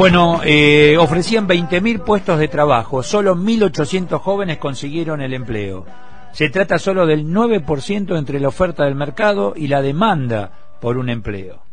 Bueno, eh, ofrecían 20.000 puestos de trabajo, solo 1.800 jóvenes consiguieron el empleo. Se trata solo del 9% entre la oferta del mercado y la demanda por un empleo.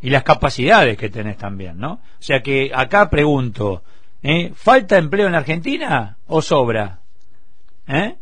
Y las capacidades que tenés también, ¿no? O sea que acá pregunto, ¿eh? ¿falta empleo en Argentina o sobra? ¿Eh?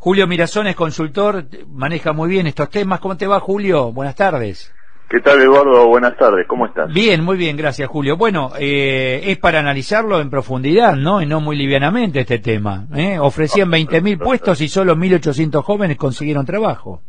Julio Mirazón es consultor, maneja muy bien estos temas. ¿Cómo te va, Julio? Buenas tardes. ¿Qué tal, Eduardo? Buenas tardes, ¿cómo estás? Bien, muy bien, gracias, Julio. Bueno, eh, es para analizarlo en profundidad, ¿no? Y no muy livianamente este tema. ¿eh? Ofrecían 20.000 puestos y solo 1.800 jóvenes consiguieron trabajo.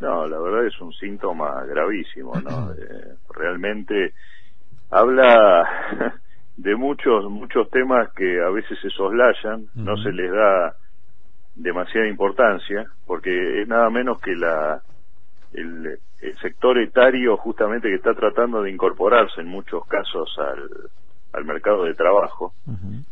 No, la verdad es un síntoma gravísimo, ¿no? Eh, realmente habla de muchos muchos temas que a veces se soslayan, no se les da demasiada importancia, porque es nada menos que la el, sector etario justamente que está tratando de incorporarse en muchos casos al, al mercado de trabajo,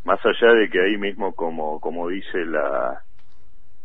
más allá de que ahí mismo, como, como dice la,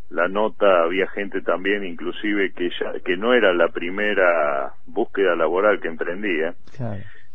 la nota, había gente también inclusive que, ya, que no era la primera búsqueda laboral que emprendía,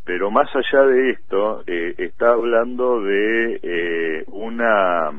pero más allá de esto, eh, está hablando de eh, una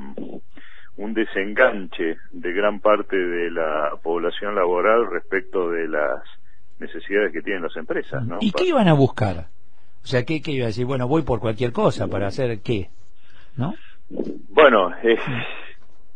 un desenganche de gran parte de la población laboral respecto de las necesidades que tienen las empresas. ¿no? ¿Y qué iban a buscar? O sea, ¿qué, qué iba a decir? Bueno, voy por cualquier cosa para hacer qué, ¿no? Bueno,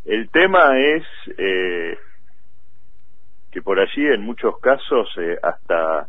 el tema es eh, que por allí en muchos casos eh, hasta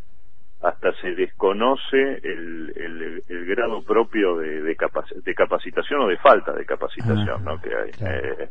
hasta se desconoce el, el, grado propio de, de, capacitación o de falta de capacitación ¿no? que hay. Eh,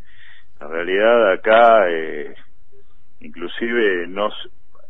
en realidad acá eh, inclusive nos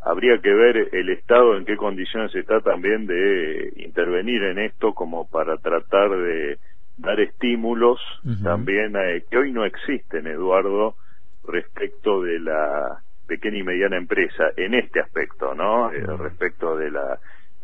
habría que ver el Estado en qué condiciones está también de intervenir en esto como para tratar de dar estímulos también que hoy no existen, Eduardo, respecto de la pequeña y mediana empresa en este aspecto, ¿no? Eh, respecto de la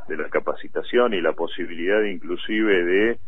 de la capacitación y la posibilidad inclusive de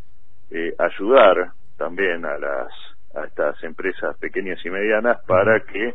eh, ayudar también a las a estas empresas pequeñas y medianas para que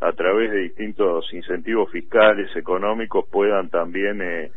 a través de distintos incentivos fiscales, económicos, puedan también eh,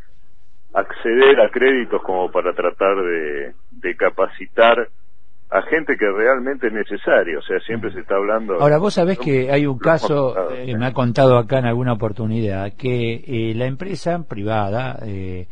acceder a créditos como para tratar de, de capacitar a gente que realmente es necesario, o sea, siempre se está hablando... Ahora, vos sabés que hay un caso, eh, me ha contado acá en alguna oportunidad, que eh, la empresa privada eh,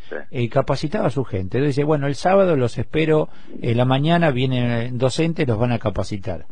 capacitaba a su gente. Dice, bueno, el sábado los espero, en la mañana vienen docentes, los van a capacitar.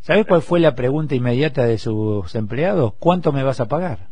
¿Sabés cuál fue la pregunta inmediata de sus empleados? ¿Cuánto me vas a pagar?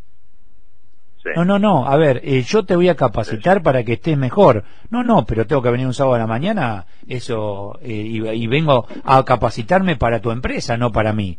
No, no, no, a ver, eh, yo te voy a capacitar para que estés mejor. No, no, pero tengo que venir un sábado a la mañana eso eh, y, vengo a capacitarme para tu empresa, no para mí.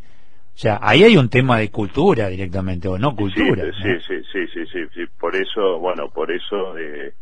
O sea, ahí hay un tema de cultura directamente, o no cultura. Sí, sí, sí, sí, sí, sí, por eso, bueno, por eso, eh,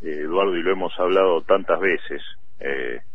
Eduardo, y lo hemos hablado tantas veces,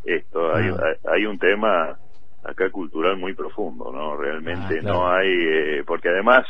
esto, hay, ah. hay, un tema acá cultural muy profundo, ¿no? Realmente ah, no hay, porque además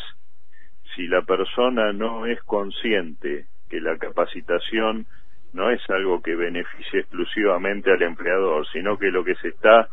si la persona no es consciente que la capacitación no es algo que beneficie exclusivamente al empleador, sino que lo que se está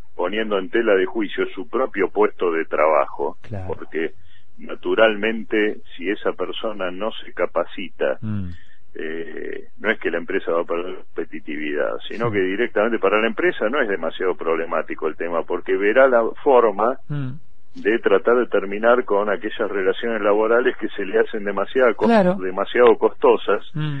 poniendo en tela de juicio es su propio puesto de trabajo, porque naturalmente si esa persona no se capacita, mm. eh, no es que la empresa va a perder competitividad, sino que directamente para la empresa no es demasiado problemático el tema, porque verá la forma mm de tratar de terminar con aquellas relaciones laborales que se le hacen demasiado, demasiado costosas, mm.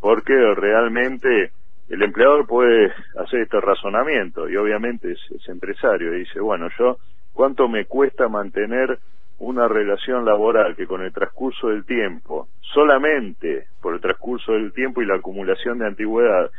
porque realmente el empleador puede hacer este razonamiento y obviamente es, empresario y dice, bueno, yo, ¿cuánto me cuesta mantener una relación laboral que con el transcurso del tiempo, solamente por el transcurso del tiempo y la acumulación de antigüedad,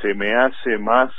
se me hace más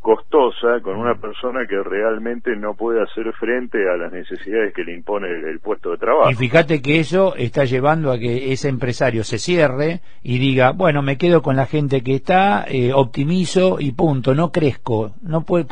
costosa con una persona que realmente no puede hacer frente a las necesidades que le impone el, puesto de trabajo. Y fíjate que eso está llevando a que ese empresario se cierre y diga, bueno, me quedo con la gente que está, eh, optimizo y punto, no crezco, no puedo,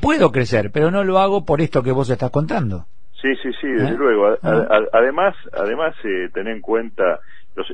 puedo crecer, pero no lo hago por esto que vos estás contando. Sí, sí, sí, desde ¿Eh? luego. ¿Ah? además, además eh, ten en cuenta,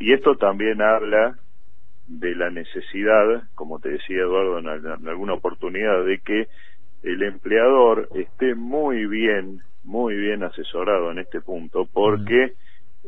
y esto también habla de la necesidad, como te decía Eduardo en, alguna oportunidad, de que el empleador esté muy bien, muy bien asesorado en este punto, porque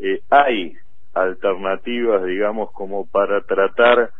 eh, hay alternativas, digamos, como para tratar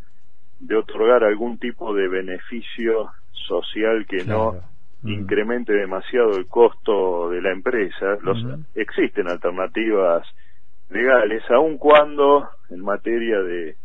de otorgar algún tipo de beneficio social que no incremente demasiado el costo de la empresa. Los, Existen alternativas legales, aun cuando en materia de,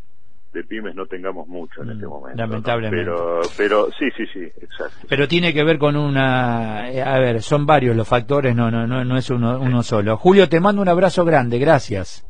de pymes no tengamos mucho en este mm, momento. Lamentablemente. Pero, pero sí, sí, sí, exacto. Pero tiene que ver con una, eh, a ver, son varios los factores, no, no, no, no es uno, uno solo. Julio, te mando un abrazo grande, gracias.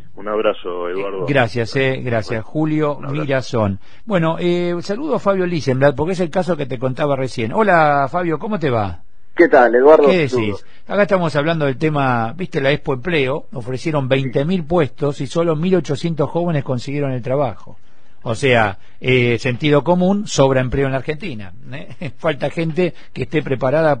Un abrazo, Eduardo. Gracias, eh, gracias. Julio Mirazón. Bueno, eh, saludo a Fabio Lisenblad, porque es el caso que te contaba recién. Hola, Fabio, ¿cómo te va? ¿Qué tal, Eduardo? ¿Qué decís? Acá estamos hablando del tema, viste la Expo Empleo, ofrecieron 20.000 puestos y solo 1.800 jóvenes consiguieron el trabajo. O sea, eh, sentido común, sobra empleo en la Argentina. ¿eh? Falta gente que esté preparada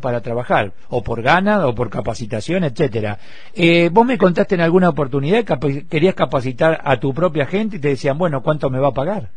para trabajar, o por gana, o por capacitación, etcétera. Eh, vos me contaste en alguna oportunidad que querías capacitar a tu propia gente y te decían, bueno, ¿cuánto me va a pagar?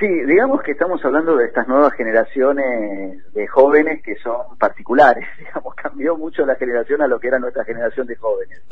Sí, digamos que estamos hablando de estas nuevas generaciones de jóvenes que son particulares, digamos, cambió mucho la generación a lo que era nuestra generación de jóvenes.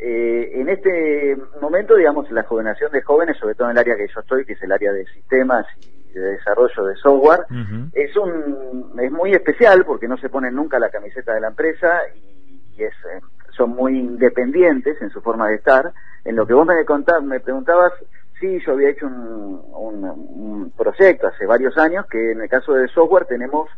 Eh, en este momento, digamos, la generación de jóvenes, sobre todo en el área que yo estoy, que es el área de sistemas y de desarrollo de software, es un es muy especial porque no se ponen nunca la camiseta de la empresa y, es, eh, son muy independientes en su forma de estar. En lo que vos me, me preguntabas, Sí, yo había hecho un, proyecto hace varios años que en el caso de software tenemos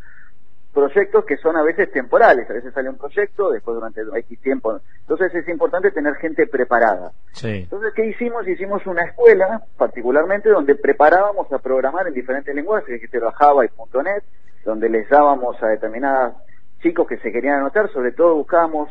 proyectos que son a veces temporales, a veces sale un proyecto, después durante X tiempo. Entonces es importante tener gente preparada. Entonces, ¿qué hicimos? Hicimos una escuela, particularmente, donde preparábamos a programar en diferentes lenguajes, que era Java y .NET, donde les dábamos a determinados chicos que se querían anotar, sobre todo buscábamos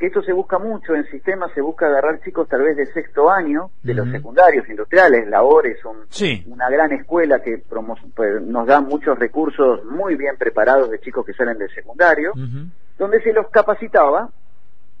que esto se busca mucho en sistemas, se busca agarrar chicos tal vez de sexto año, de los secundarios industriales, labores, es una gran escuela que pues, nos da muchos recursos muy bien preparados de chicos que salen del secundario, donde se los capacitaba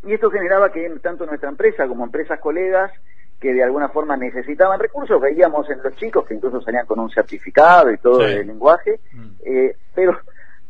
y esto generaba que tanto nuestra empresa como empresas colegas que de alguna forma necesitaban recursos, veíamos en los chicos que incluso salían con un certificado y todo de lenguaje, eh, pero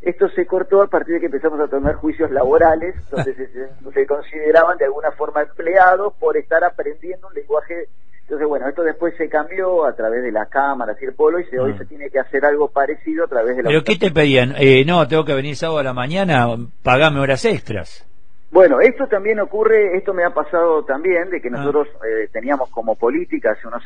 esto se cortó a partir de que empezamos a tomar juicios laborales, donde se, consideraban de alguna forma empleados por estar aprendiendo un lenguaje. Entonces, bueno, esto después se cambió a través de las cámaras y el polo y se, hoy ah. se tiene que hacer algo parecido a través de la... ¿Pero qué te pedían? Eh, no, tengo que venir sábado a la mañana, pagame horas extras. Bueno, esto también ocurre, esto me ha pasado también, de que ah. nosotros eh, teníamos como política hace unos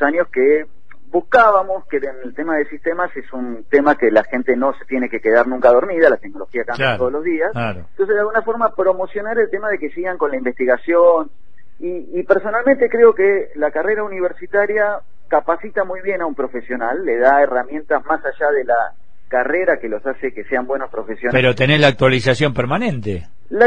años que buscábamos que en el tema de sistemas es un tema que la gente no se tiene que quedar nunca dormida, la tecnología cambia todos los días. Entonces, de alguna forma, promocionar el tema de que sigan con la investigación. Y, y personalmente creo que la carrera universitaria capacita muy bien a un profesional, le da herramientas más allá de la carrera que los hace que sean buenos profesionales. Pero tenés la actualización permanente. La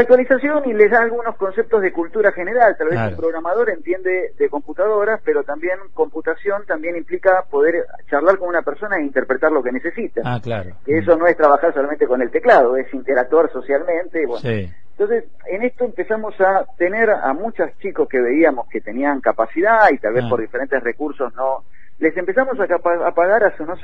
actualización y les da algunos conceptos de cultura general. Tal vez un programador entiende de computadoras, pero también computación también implica poder charlar con una persona e interpretar lo que necesita. Ah, claro. Que eso no es trabajar solamente con el teclado, es interactuar socialmente. Entonces, en esto empezamos a tener a muchos chicos que veíamos que tenían capacidad y tal vez ah. por diferentes recursos no les empezamos a, pagar hace unos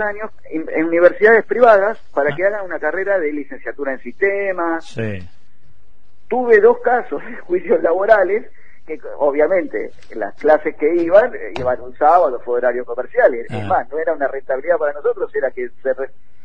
años en, universidades privadas para que ah. hagan una carrera de licenciatura en sistemas. Sí. Tuve dos casos de juicios laborales que obviamente las clases que iban, iban un sábado, fue horario comercial, es ah. más, no era una rentabilidad para nosotros, era que se...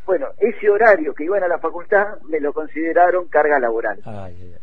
Bueno, ese horario que iban a la facultad me lo consideraron carga laboral. Ay,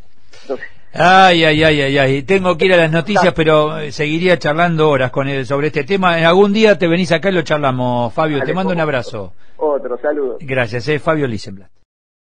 Ay, ay, ay, ay, ay. Tengo que ir a las noticias, pero eh, seguiría charlando horas con él sobre este tema. En algún día te venís acá y lo charlamos, Fabio. te mando un abrazo. Otro, saludo. Gracias, eh, Fabio Lisenblatt.